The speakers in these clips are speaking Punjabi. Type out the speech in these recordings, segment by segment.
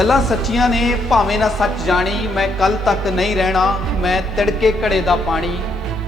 ਗੱਲਾਂ ਸੱਚੀਆਂ ਨੇ, ਭਾਵੇਂ ਨਾ ਸੱਚ ਜਾਣੀ, ਮੈਂ ਕੱਲ ਤੱਕ ਨਹੀਂ ਰਹਿਣਾ, ਮੈਂ ਤਿੜਕੇ ਘੜੇ ਦਾ ਪਾਣੀ,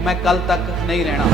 ਮੈਂ ਕੱਲ ਤੱਕ ਨਹੀਂ ਰਹਿਣਾ।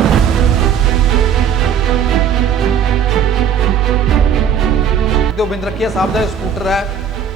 ਜੋ ਬਿੰਦਰਕੀਆ ਸਾਹਿਬ ਦਾ ਇਹ ਸਕੂਟਰ ਹੈ,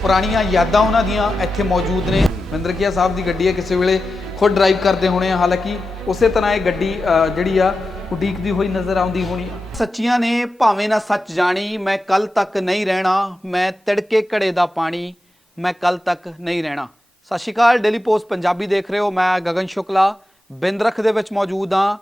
ਪੁਰਾਣੀਆਂ ਯਾਦਾਂ ਉਹਨਾਂ ਦੀਆਂ ਇੱਥੇ ਮੌਜੂਦ ਨੇ। ਬਿੰਦਰਕੀਆ ਸਾਹਿਬ ਦੀ ਗੱਡੀ ਹੈ, ਕਿਸੇ ਵੇਲੇ ਖੁਦ ਡਰਾਈਵ ਕਰਦੇ ਹੋਣੇ ਆ, ਹਾਲਾਂਕਿ ਉਸੇ ਤਰ੍ਹਾਂ ਇਹ ਗੱਡੀ ਜਿਹੜੀ ਆ, ਉਡੀਕਦੀ ਹੋਈ ਨਜ਼ਰ ਆਉਂਦੀ ਹੋਣੀ। ਸੱਚੀਆਂ ਨੇ ਭਾਵੇਂ ਨਾ ਸੱਚ ਜਾਣੀ, ਮੈਂ ਕੱਲ ਤੱਕ ਨਹੀਂ ਰਹਿਣਾ, ਮੈਂ ਤਿੜਕੇ ਘੜੇ ਦਾ ਪਾਣੀ, ਮੈਂ ਕੱਲ ਤੱਕ ਨਹੀਂ ਰਹਿਣਾ। ਸਤਿ ਸ਼੍ਰੀ ਅਕਾਲ ਡੇਲੀ ਪੋਸਟ ਪੰਜਾਬੀ ਦੇਖ ਰਹੇ ਹੋ, ਮੈਂ ਗਗਨ ਸ਼ੁਕਲਾ, ਬਿੰਦਰਖ ਦੇ ਵਿੱਚ ਮੌਜੂਦ ਹਾਂ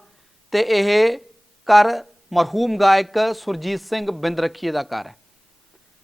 ਤੇ ਇਹ ਘਰ ਮਰਹੂਮ ਗਾਇਕ ਸੁਰਜੀਤ ਸਿੰਘ ਬਿੰਦਰਖੀਏ ਦਾ ਘਰ ਹੈ।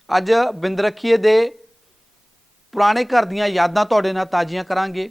ਅੱਜ ਬਿੰਦਰਖੀਏ ਦੇ ਪੁਰਾਣੇ ਘਰ ਦੀਆਂ ਯਾਦਾਂ ਤੁਹਾਡੇ ਨਾਲ ਤਾਜ਼ੀਆਂ ਕਰਾਂਗੇ।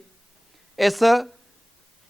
ਇਸ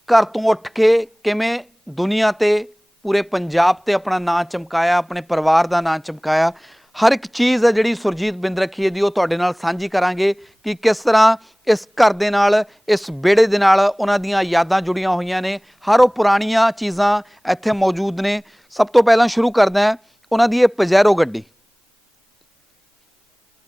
ਘਰ ਤੋਂ ਉੱਠ ਕੇ ਕਿਵੇਂ ਦੁਨੀਆ ਤੇ ਪੂਰੇ ਪੰਜਾਬ ਤੇ ਆਪਣਾ ਨਾਂ ਚਮਕਾਇਆ, ਆਪਣੇ ਪਰਿਵਾਰ ਦਾ ਨਾਂ ਚਮਕਾਇਆ। ਹਰ ਇੱਕ ਚੀਜ਼ ਹੈ ਜਿਹੜੀ ਸੁਰਜੀਤ ਬਿੰਦਰਖੀਏ ਦੀ, ਉਹ ਤੁਹਾਡੇ ਨਾਲ ਸਾਂਝੀ ਕਰਾਂਗੇ ਕਿ ਕਿਸ ਤਰ੍ਹਾਂ ਇਸ ਘਰ ਦੇ ਨਾਲ, ਇਸ ਬੇੜੇ ਦੇ ਨਾਲ ਉਹਨਾਂ ਦੀਆਂ ਯਾਦਾਂ ਜੁੜੀਆਂ ਹੋਈਆਂ ਨੇ। ਹਰ ਉਹ ਪੁਰਾਣੀਆਂ ਚੀਜ਼ਾਂ ਇੱਥੇ ਮੌਜੂਦ ਨੇ। ਸਭ ਤੋਂ ਪਹਿਲਾਂ ਸ਼ੁਰੂ ਕਰਦਾ ਹਾਂ ਉਹਨਾਂ ਦੀ ਇਹ ਪਜੈਰੋ ਗੱਡੀ।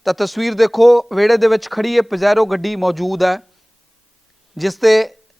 ਤਾਂ ਤਸਵੀਰ ਦੇਖੋ, ਵਿਹੜੇ ਦੇ ਵਿੱਚ ਖੜੀ ਇਹ ਪਜੈਰੋ ਗੱਡੀ ਮੌਜੂਦ ਹੈ, ਜਿਸ ਤੇ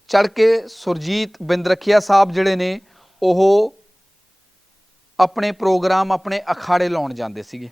ਚੜ ਕੇ ਸੁਰਜੀਤ ਬਿੰਦਰਖੀਆ ਸਾਹਿਬ ਜਿਹੜੇ ਨੇ, ਉਹ ਆਪਣੇ ਪ੍ਰੋਗਰਾਮ ਆਪਣੇ ਅਖਾੜੇ ਲਾਉਣ ਜਾਂਦੇ ਸੀਗੇ।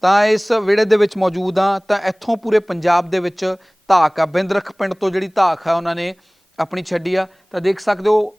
ਤਾਂ ਇਸ ਵਿਹੜੇ ਦੇ ਵਿੱਚ ਮੌਜੂਦ ਆ ਤਾਂ ਇੱਥੋਂ ਪੂਰੇ ਪੰਜਾਬ ਦੇ ਵਿੱਚ ਧਾਕ ਆ। ਬਿੰਦਰਖ ਪਿੰਡ ਤੋਂ ਜਿਹੜੀ ਧਾਕ ਆ, ਉਹਨਾਂ ਨੇ ਆਪਣੀ ਛੱਡੀ ਆ। ਤਾਂ ਦੇਖ ਸਕਦੇ ਹੋ,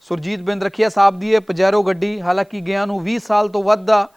ਸੁਰਜੀਤ ਬਿੰਦਰਖੀਆ ਸਾਹਿਬ ਦੀ ਇਹ ਪਜੈਰੋ ਗੱਡੀ ਹਾਲਾਂਕਿ ਗਿਆ ਨੂੰ 20 ਸਾਲ ਤੋਂ ਵੱਧ ਦਾ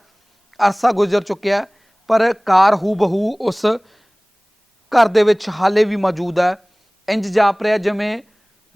ਅਰਸਾ ਗੁਜ਼ਰ ਚੁੱਕਿਆ ਪਰ ਕਾਰ ਹੂ ਬਹੂ ਉਸ ਘਰ ਦੇ ਵਿੱਚ ਹਾਲੇ ਵੀ ਮੌਜੂਦ ਹੈ। ਇੰਜ ਜਾਪ ਰਿਹਾ ਜਿਵੇਂ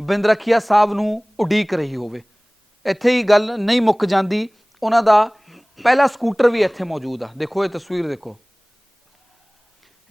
ਬਿੰਦਰਖੀਆ ਸਾਹਿਬ ਨੂੰ ਉਡੀਕ ਰਹੀ ਹੋਵੇ। ਇੱਥੇ ਹੀ ਗੱਲ ਨਹੀਂ ਮੁੱਕ ਜਾਂਦੀ। ਉਹਨਾਂ ਦਾ ਪਹਿਲਾ ਸਕੂਟਰ ਵੀ ਇੱਥੇ ਮੌਜੂਦ ਆ। ਦੇਖੋ ਇਹ ਤਸਵੀਰ ਦੇਖੋ।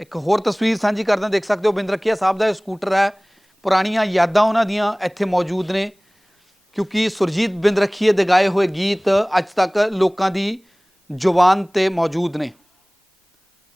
ਇੱਕ ਹੋਰ ਤਸਵੀਰ ਸਾਂਝੀ ਕਰਦਾ ਦੇਖ ਸਕਦੇ ਹੋ ਬਿੰਦਰਖੀਆ ਸਾਹਿਬ ਦਾ ਇਹ ਸਕੂਟਰ ਹੈ। ਪੁਰਾਣੀਆਂ ਯਾਦਾਂ ਉਹਨਾਂ ਦੀਆਂ ਇੱਥੇ ਮੌਜੂਦ ਨੇ। ਕਿਉਂਕਿ ਸੁਰਜੀਤ ਬਿੰਦਰਖੀਏ ਦੇ ਗਾਏ ਹੋਏ ਗੀਤ ਅੱਜ ਤੱਕ ਲੋਕਾਂ ਦੀ ਜ਼ੁਬਾਨ ਤੇ ਮੌਜੂਦ ਨੇ।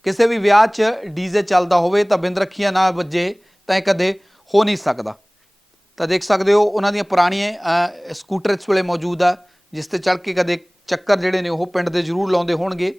ਕਿਸੇ ਵੀ ਵਿਆਹ 'ਚ ਡੀਜ਼ੇ ਚੱਲਦਾ ਹੋਵੇ ਤਾਂ ਬਿੰਦਰਖੀਆ ਨਾ ਵੱਜੇ ਤਾਂ ਇਹ ਕਦੇ ਹੋ ਨਹੀਂ ਸਕਦਾ। ਤਾਂ ਦੇਖ ਸਕਦੇ ਹੋ ਉਹਨਾਂ ਦੀਆਂ ਪੁਰਾਣੀਆਂ ਸਕੂਟਰ ਇਸ ਵੇਲੇ ਮੌਜੂਦ ਆ, ਜਿਸ ਤੇ ਚੜ ਕੇ ਕਦੇ ਚੱਕਰ ਜਿਹੜੇ ਨੇ ਉਹ ਪਿੰਡ ਦੇ ਜ਼ਰੂਰ ਲਾਉਂਦੇ ਹੋਣਗੇ।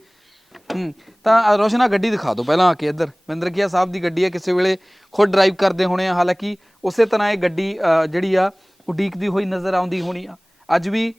ਹੂੰ, ਤਾਂ ਰੋਸ਼ਨਾ ਗੱਡੀ ਦਿਖਾ ਦਿਓ ਪਹਿਲਾਂ ਆ ਕੇ ਇੱਧਰ। ਬਿੰਦਰਖੀਆ ਸਾਹਿਬ ਦੀ ਗੱਡੀ ਹੈ ਕਿਸੇ ਵੇਲੇ ਖੁਦ ਡਰਾਈਵ ਕਰਦੇ ਹੋਣੇ ਆ, ਹਾਲਾਂਕਿ ਉਸੇ ਤਰ੍ਹਾਂ ਇਹ ਗੱਡੀ ਜਿਹੜੀ ਆ, ਉਡੀਕਦੀ ਹੋਈ ਨਜ਼ਰ ਆਉਂਦੀ ਹੋਣੀ ਆ। ਅੱਜ ਵੀ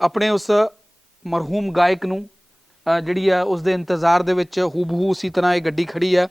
ਆਪਣੇ ਉਸ ਮਰਹੂਮ ਗਾਇਕ ਨੂੰ ਜਿਹੜੀ ਆ, ਉਸ ਦੇ ਇੰਤਜ਼ਾਰ ਦੇ ਵਿੱਚ ਹੂਬਹੂ ਉਸੇ ਤਰ੍ਹਾਂ ਇਹ ਗੱਡੀ ਖੜੀ ਹੈ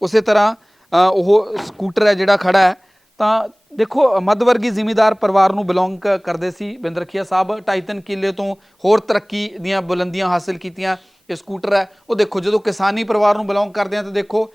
ਉਸੇ ਤਰ੍ਹਾਂ ਉਹ ਸਕੂਟਰ ਹੈ ਜਿਹੜਾ ਖੜਾ ਹੈ ਤਾਂ ਦੇਖੋ, ਮੱਧਵਰਗੀ ਜ਼ਿਮੀਦਾਰ ਪਰਿਵਾਰ ਨੂੰ ਬਿਲੋਂਗ ਕਰਦੇ ਸੀ। ਬਿੰਦਰਖੀਆ ਸਾਹਿਬ 2.5 ਕਿੱਲੇ ਤੋਂ ਹੋਰ ਤਰੱਕੀ ਦੀਆਂ ਬੁਲੰਦੀਆਂ ਹਾਸਲ ਕੀਤੀਆਂ। ਇਹ ਸਕੂਟਰ ਹੈ। ਉਹ ਦੇਖੋ, ਜਦੋਂ ਕਿਸਾਨੀ ਪਰਿਵਾਰ ਨੂੰ ਬਿਲੋਂਗ ਕਰਦੇ ਆ ਤਾਂ ਦੇਖੋ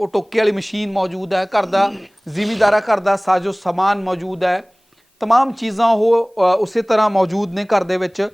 ਉਹ ਟੋਕੇ ਵਾਲੀ ਮਸ਼ੀਨ ਮੌਜੂਦ ਹੈ। ਘਰ ਦਾ ਜ਼ਿਮੀਂਦਾਰਾ, ਘਰ ਦਾ ਸਾਜੋ ਸਮਾਨ ਮੌਜੂਦ ਹੈ। ਤਮਾਮ ਚੀਜ਼ਾਂ ਉਹ ਉਸੇ ਤਰ੍ਹਾਂ ਮੌਜੂਦ ਨੇ ਘਰ ਦੇ ਵਿੱਚ।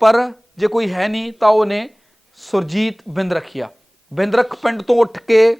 ਪਰ ਜੇ ਕੋਈ ਹੈ ਨਹੀਂ, ਤਾਂ ਉਹ ਨੇ ਸੁਰਜੀਤ ਬਿੰਦਰਖੀਆ। ਬਿੰਦਰਖ ਪਿੰਡ ਤੋਂ ਉੱਠ ਕੇ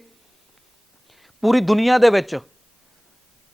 ਪੂਰੀ ਦੁਨੀਆ ਦੇ ਵਿੱਚ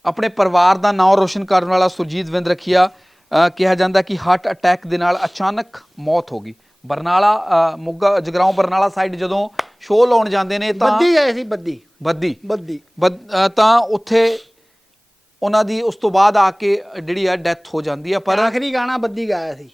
ਆਪਣੇ ਪਰਿਵਾਰ ਦਾ ਨਾਮ ਰੋਸ਼ਨ ਕਰਨ ਵਾਲਾ ਸੁਰਜੀਤ ਬਿੰਦਰਖੀਆ ਅ, ਕਿਹਾ ਜਾਂਦਾ ਕਿ ਹਾਰਟ ਅਟੈਕ ਦੇ ਨਾਲ ਅਚਾਨਕ ਮੌਤ ਹੋ ਗਈ। ਬਰਨਾਲਾ ਮੁੱਗਾ ਜਗਰਾਉਂ ਬਰਨਾਲਾ ਸਾਈਡ ਜਦੋਂ ਸ਼ੋਅ ਲਾਉਣ ਜਾਂਦੇ ਨੇ ਤਾਂ ਬੱਦੀ ਗਏ ਸੀ ਬੱਦੀ। ਬੱਦੀ। ਬੱਦੀ। ਤਾਂ ਉੱਥੇ ਉਹਨਾਂ ਦੀ ਉਸ ਤੋਂ ਬਾਅਦ ਆ ਕੇ ਜਿਹੜੀ ਆ ਡੈਥ ਹੋ ਜਾਂਦੀ ਆ ਪਰ ਆਖਰੀ ਗਾਣਾ ਬੱਦੀ ਗਾਇਆ ਸੀ।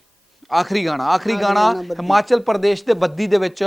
ਆਖਰੀ ਗਾਣਾ ਆਖਰੀ ਗਾਣਾ। ਹਿਮਾਚਲ ਪ੍ਰਦੇਸ਼ ਦੇ ਬੱਦੀ ਦੇ ਵਿੱਚ